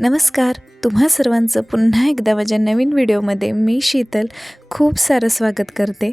नमस्कार. तुम्हा सर्वांचं पुन्हा एकदा माझ्या नवीन व्हिडिओमध्ये मी शीतल खूप सारं स्वागत करते.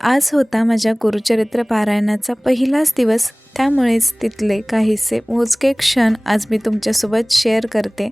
आज होता माझ्या गुरुचरित्र पारायणाचा पहिलाच दिवस. त्यामुळेच तिथले काहीसे मोजके क्षण आज मी तुमच्यासोबत शेअर करते.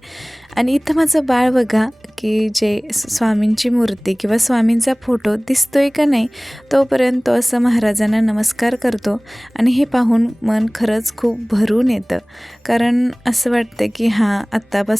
आणि इथं माझं बाळ बघा की जे स्वामींची मूर्ती किंवा स्वामींचा फोटो दिसतोय का नाही तोपर्यंत तो असं महाराजांना नमस्कार करतो. आणि हे पाहून मन खरंच खूप भरून येतं. कारण असं वाटतं की हां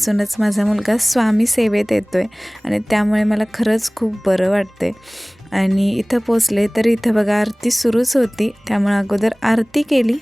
आत्तापासूनच माझा मुलगा स्वामी सेवेत येतो आहे आणि त्यामुळे मला खरंच खूप बरं वाटते आणि इथं पोचले तर इथं बघा आरती सुरूच होती. त्यामुळे अगोदर आरती केली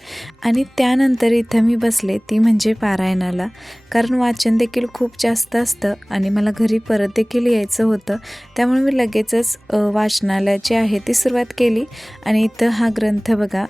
आणि त्यानंतर इथं मी बसले ती म्हणजे पारायणाला. कारण वाचन देखील खूप जास्त असतं आणि मला घरी परत देखील यायचं होतं. त्यामुळे मी लगेचच वाचनालय वाचनालयाची आहे ती सुरुवात केली. आणि इथं हा ग्रंथ बघा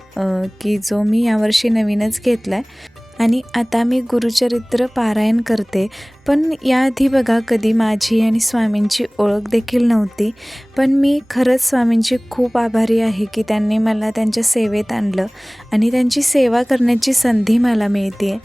की जो मी यावर्षी नवीनच घेतला आहे आणि आता मी गुरुचरित्र पारायण करते. पण याआधी बघा कधी माझी आणि स्वामींची ओळख देखील नव्हती. पण मी खरंच स्वामींची खूप आभारी आहे की त्यांनी मला त्यांच्या सेवेत आणलं आणि त्यांची सेवा करण्याची संधी मला मिळते.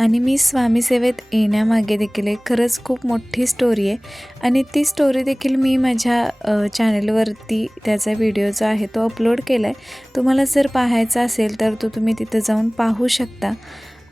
आणि मी स्वामी सेवेत येण्यामागे देखील एक खरंच खूप मोठी स्टोरी आहे. आणि ती स्टोरी देखील मी माझ्या चॅनलवरती त्याचा व्हिडिओ जो आहे तो अपलोड केला आहे तुम्हाला जर पाहायचा असेल तर तो तुम्ही तिथं जाऊन पाहू शकता.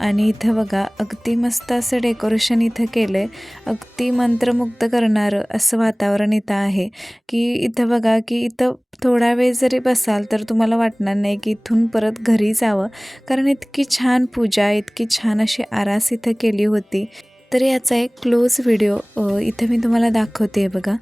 आणि इथं बघा अगदी मस्त असं डेकोरेशन इथं केलं आहे अगदी मंत्रमुग्ध करणारं असं वातावरण इथं आहे. की इथं बघा की इथं थोडा वेळ जरी बसाल तर तुम्हाला वाटणार नाही की इथून परत घरी जावं. कारण इतकी छान पूजा इतकी छान अशी आरास इथं केली होती. तर याचा एक क्लोज व्हिडिओ इथं मी तुम्हाला दाखवते बघा.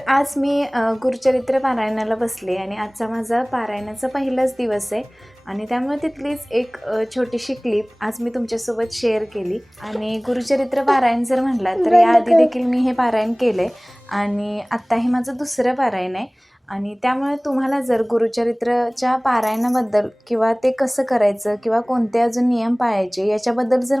आज मी गुरुचरित्र पारायणाला बसले आणि आजचा माझा पारायणाचा पहिलाच दिवस आहे आणि त्यामुळे तिथलीच एक छोटीशी क्लिप आज मी तुमच्यासोबत शेअर केली. आणि गुरुचरित्र पारायण जर म्हटला तर याआधी देखील मी हे पारायण केलं आहे आणि आत्ता हे माझं दुसरं पारायण आहे. आणि त्यामुळे तुम्हाला जर गुरुचरित्रच्या पारायणाबद्दल किंवा ते कसं करायचं किंवा कोणते अजून नियम पाळायचे याच्याबद्दल जर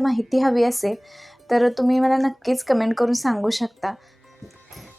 माहिती हवी असेल तर तुम्ही मला नक्कीच कमेंट करून सांगू शकता.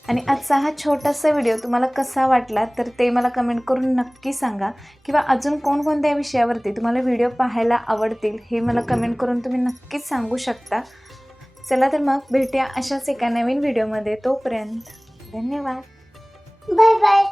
आणि आजचा हा छोटासा व्हिडिओ तुम्हाला कसा वाटला तर ते मला कमेंट करून नक्की सांगा. किंवा अजून कोणकोणत्या विषयावरती तुम्हाला व्हिडिओ पाहायला आवडतील हे मला कमेंट करून तुम्ही नक्कीच सांगू शकता. चला तर मग भेटूया अशाच एका नवीन व्हिडिओमध्ये. तोपर्यंत धन्यवाद. Bye bye.